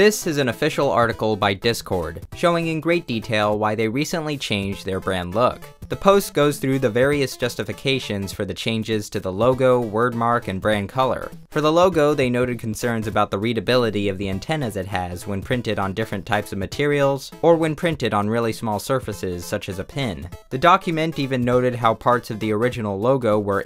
This is an official article by Discord, showing in great detail why they recently changed their brand look. The post goes through the various justifications for the changes to the logo, wordmark, and brand color. For the logo, they noted concerns about the readability of the antennas it has when printed on different types of materials, or when printed on really small surfaces such as a pin. The document even noted how parts of the original logo were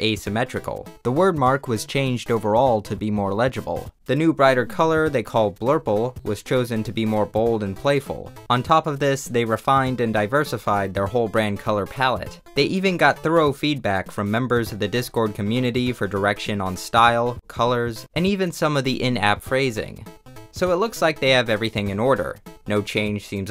asymmetrical. The wordmark was changed overall to be more legible. The new brighter color they call Blurple was chosen to be more bold and playful. On top of this, they refined and diversified their whole brand color palette. They even got thorough feedback from members of the Discord community for direction on style, colors, and even some of the in-app phrasing. So it looks like they have everything in order. No change seems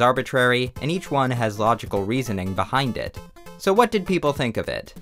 arbitrary, and each one has logical reasoning behind it. So what did people think of it?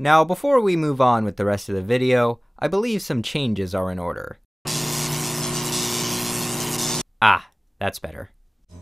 Now, before we move on with the rest of the video, I believe some changes are in order. Ah, that's better.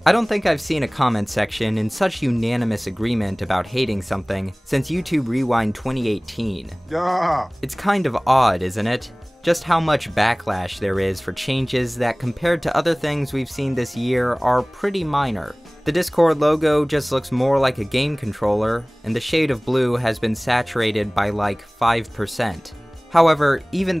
I don't think I've seen a comment section in such unanimous agreement about hating something since YouTube Rewind 2018. Yeah. It's kind of odd, isn't it? Just how much backlash there is for changes that compared to other things we've seen this year are pretty minor. The Discord logo just looks more like a game controller, and the shade of blue has been saturated by like 5%. However, even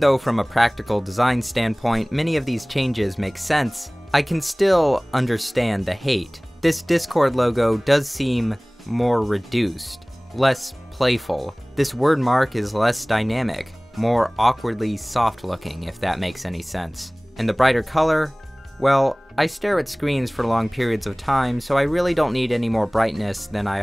though from a practical design standpoint many of these changes make sense, I can still understand the hate. This Discord logo does seem more reduced, less playful. This word mark is less dynamic, more awkwardly soft looking if that makes any sense. And the brighter color, well, I stare at screens for long periods of time, so I really don't need any more brightness than I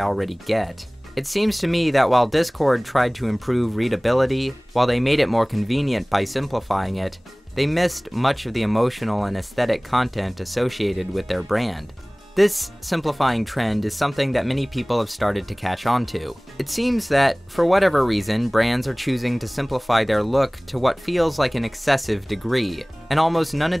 already get. It seems to me that while Discord tried to improve readability, while they made it more convenient by simplifying it, they missed much of the emotional and aesthetic content associated with their brand. This simplifying trend is something that many people have started to catch on to. It seems that, for whatever reason, brands are choosing to simplify their look to what feels like an excessive degree, and almost none of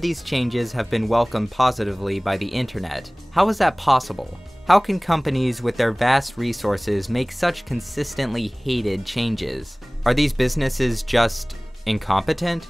these changes have been welcomed positively by the internet. How is that possible? How can companies with their vast resources make such consistently hated changes? Are these businesses just incompetent?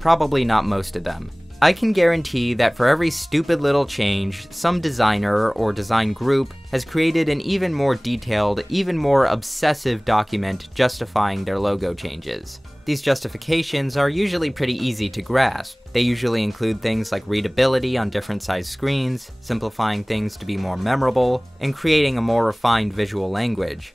Probably not most of them. I can guarantee that for every stupid little change, some designer or design group has created an even more detailed, even more obsessive document justifying their logo changes. These justifications are usually pretty easy to grasp. They usually include things like readability on different size screens, simplifying things to be more memorable, and creating a more refined visual language.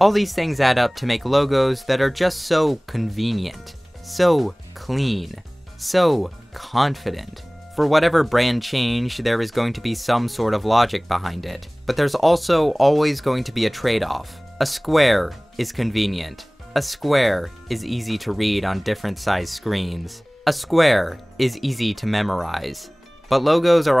All these things add up to make logos that are just so convenient, so clean, so confident. For whatever brand change, there is going to be some sort of logic behind it. But there's also always going to be a trade-off. A square is convenient. A square is easy to read on different size screens. A square is easy to memorize. But logos are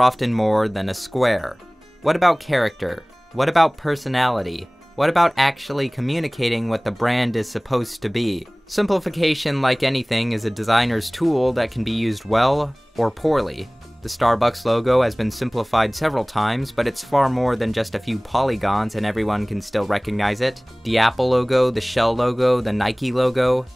often more than a square. What about character? What about personality? What about actually communicating what the brand is supposed to be? Simplification, like anything, is a designer's tool that can be used well or poorly. The Starbucks logo has been simplified several times, but it's far more than just a few polygons and everyone can still recognize it. The Apple logo, the Shell logo, the Nike logo,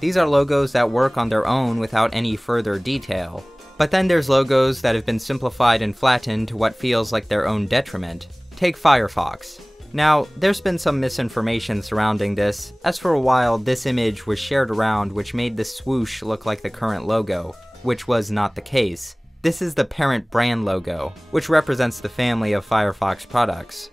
these are logos that work on their own without any further detail. But then there's logos that have been simplified and flattened to what feels like their own detriment. Take Firefox. Now, there's been some misinformation surrounding this, as for a while this image was shared around which made the swoosh look like the current logo, which was not the case. This is the parent brand logo, which represents the family of Firefox products.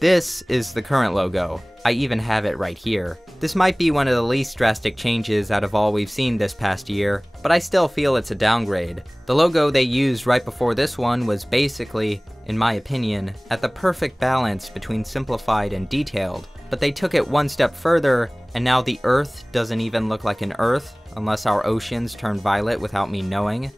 This is the current logo. I even have it right here. This might be one of the least drastic changes out of all we've seen this past year, but I still feel it's a downgrade. The logo they used right before this one was basically, in my opinion, at the perfect balance between simplified and detailed, but they took it one step further, and now the Earth doesn't even look like an Earth, unless our oceans turn violet without me knowing.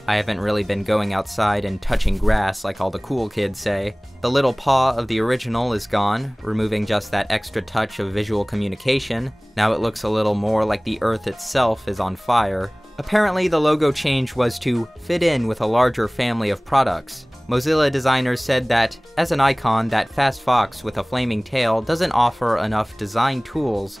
I haven't really been going outside and touching grass like all the cool kids say. The little paw of the original is gone, removing just that extra touch of visual communication. Now it looks a little more like the earth itself is on fire. Apparently the logo change was to fit in with a larger family of products. Mozilla designers said that, as an icon, that fast fox with a flaming tail doesn't offer enough design tools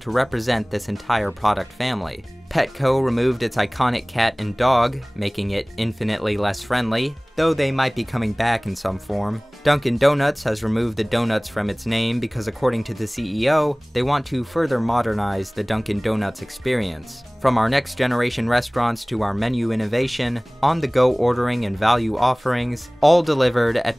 to represent this entire product family. Petco removed its iconic cat and dog, making it infinitely less friendly, though they might be coming back in some form. Dunkin' Donuts has removed the donuts from its name because according to the CEO, they want to further modernize the Dunkin' Donuts experience. From our next generation restaurants to our menu innovation, on-the-go ordering and value offerings, all delivered at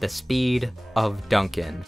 the speed of Dunkin'.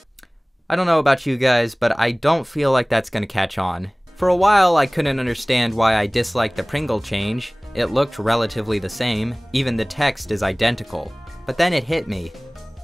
I don't know about you guys, but I don't feel like that's gonna catch on. For a while, I couldn't understand why I disliked the Pringle change. It looked relatively the same, even the text is identical. But then it hit me.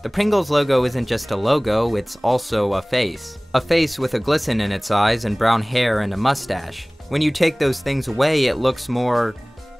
The Pringles logo isn't just a logo, it's also a face. A face with a glisten in its eyes and brown hair and a mustache. When you take those things away, it looks more,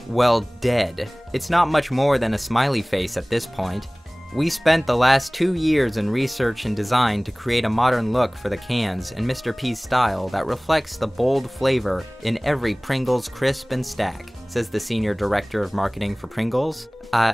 well, dead. It's not much more than a smiley face at this point. We spent the last two years in research and design to create a modern look for the cans in Mr. P's style that reflects the bold flavor in every Pringles crisp and stack, says the senior director of marketing for Pringles. Uh,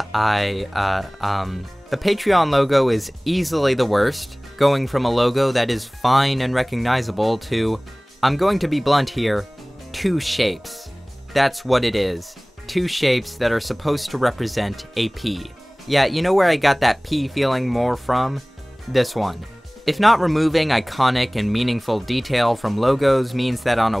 I, uh, um, the Patreon logo is easily the worst, going from a logo that is fine and recognizable to, I'm going to be blunt here, two shapes. That's what it is. Two shapes that are supposed to represent a P. Yeah, you know where I got that P feeling more from? This one. If not removing iconic and meaningful detail from logos means that on a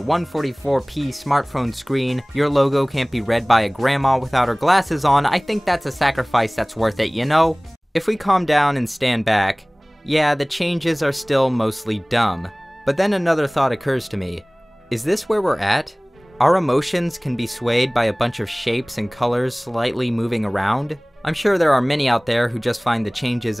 144p smartphone screen, your logo can't be read by a grandma without her glasses on, I think that's a sacrifice that's worth it, you know? If we calm down and stand back, yeah, the changes are still mostly dumb. But then another thought occurs to me. Is this where we're at? Our emotions can be swayed by a bunch of shapes and colors slightly moving around? I'm sure there are many out there who just find the changes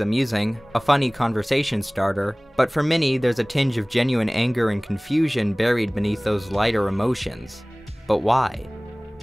amusing, a funny conversation starter, but for many there's a tinge of genuine anger and confusion buried beneath those lighter emotions. But why?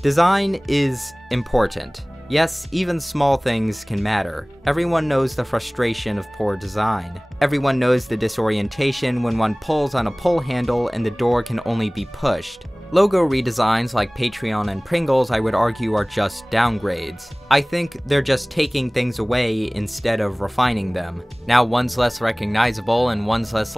Design is important. Yes, even small things can matter. Everyone knows the frustration of poor design. Everyone knows the disorientation when one pulls on a pull handle and the door can only be pushed. Logo redesigns like Patreon and Pringles I would argue are just downgrades. I think they're just taking things away instead of refining them. Now one's less recognizable and one's less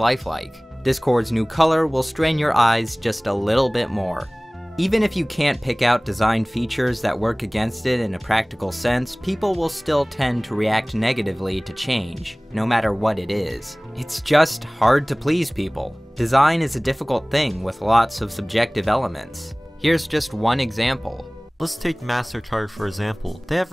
lifelike. Discord's new color will strain your eyes just a little bit more. Even if you can't pick out design features that work against it in a practical sense, people will still tend to react negatively to change, no matter what it is. It's just hard to please people. Design is a difficult thing with lots of subjective elements. Here's just one example. Let's take MasterCard for example. They have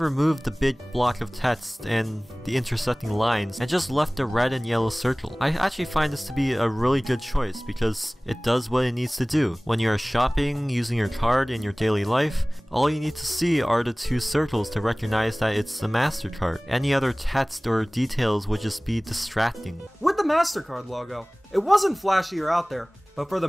removed the big block of text and the intersecting lines and just left the red and yellow circle. I actually find this to be a really good choice because it does what it needs to do. When you're shopping using your card in your daily life, all you need to see are the two circles to recognize that it's the MasterCard. Any other text or details would just be distracting. With the MasterCard logo, it wasn't flashy or out there, but for the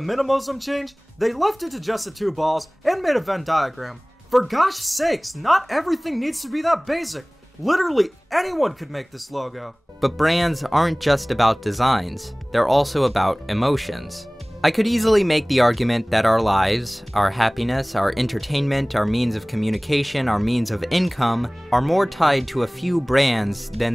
minimalism change, they left it to just the two balls and made a Venn diagram. For gosh sakes, not everything needs to be that basic. Literally anyone could make this logo. But brands aren't just about designs, they're also about emotions. I could easily make the argument that our lives, our happiness, our entertainment, our means of communication, our means of income, are more tied to a few brands than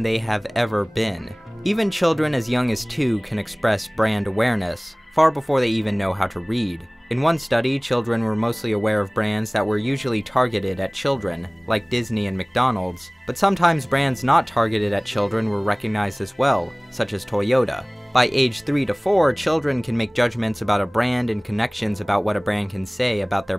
they have ever been. Even children as young as two can express brand awareness, far before they even know how to read. In one study, children were mostly aware of brands that were usually targeted at children, like Disney and McDonald's, but sometimes brands not targeted at children were recognized as well, such as Toyota. By age 3 to 4, children can make judgments about a brand and connections about what a brand can say about their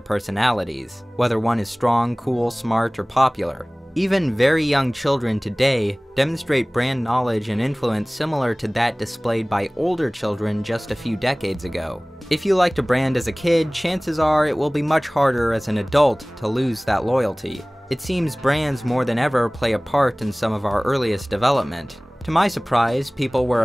personalities, whether one is strong, cool, smart, or popular. Even very young children today demonstrate brand knowledge and influence similar to that displayed by older children just a few decades ago. If you liked a brand as a kid, chances are it will be much harder as an adult to lose that loyalty. It seems brands more than ever play a part in some of our earliest development. To my surprise, people were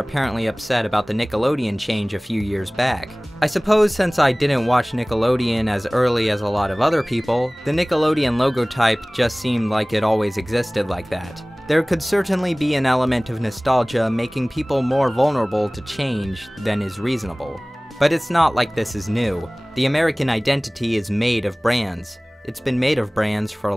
apparently upset about the Nickelodeon change a few years back. I suppose since I didn't watch Nickelodeon as early as a lot of other people, the Nickelodeon logo type just seemed like it always existed like that. There could certainly be an element of nostalgia making people more vulnerable to change than is reasonable. But it's not like this is new. The American identity is made of brands. It's been made of brands for a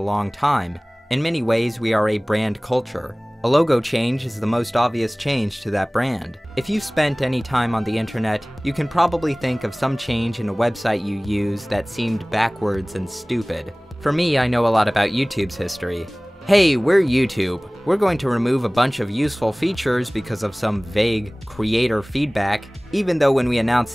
long time. In many ways, we are a brand culture. A logo change is the most obvious change to that brand. If you've spent any time on the internet, you can probably think of some change in a website you use that seemed backwards and stupid. For me, I know a lot about YouTube's history. Hey, we're YouTube. We're going to remove a bunch of useful features because of some vague creator feedback, even though when we announce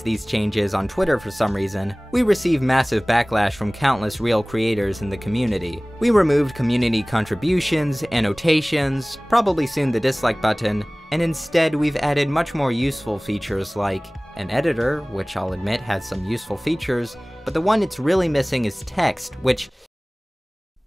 these changes on Twitter for some reason, we receive massive backlash from countless real creators in the community. We removed community contributions, annotations, probably soon the dislike button, and instead we've added much more useful features like an editor, which I'll admit has some useful features, but the one it's really missing is text, which...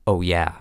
Oh yeah.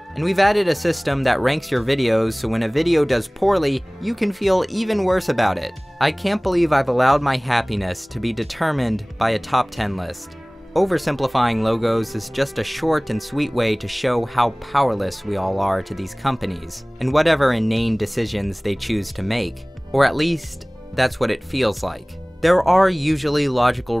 And we've added a system that ranks your videos so when a video does poorly, you can feel even worse about it. I can't believe I've allowed my happiness to be determined by a top 10 list. Oversimplifying logos is just a short and sweet way to show how powerless we all are to these companies, and whatever inane decisions they choose to make. Or at least, that's what it feels like. There are usually logical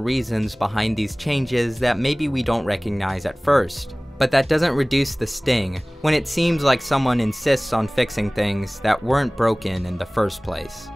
reasons behind these changes that maybe we don't recognize at first, but that doesn't reduce the sting when it seems like someone insists on fixing things that weren't broken in the first place.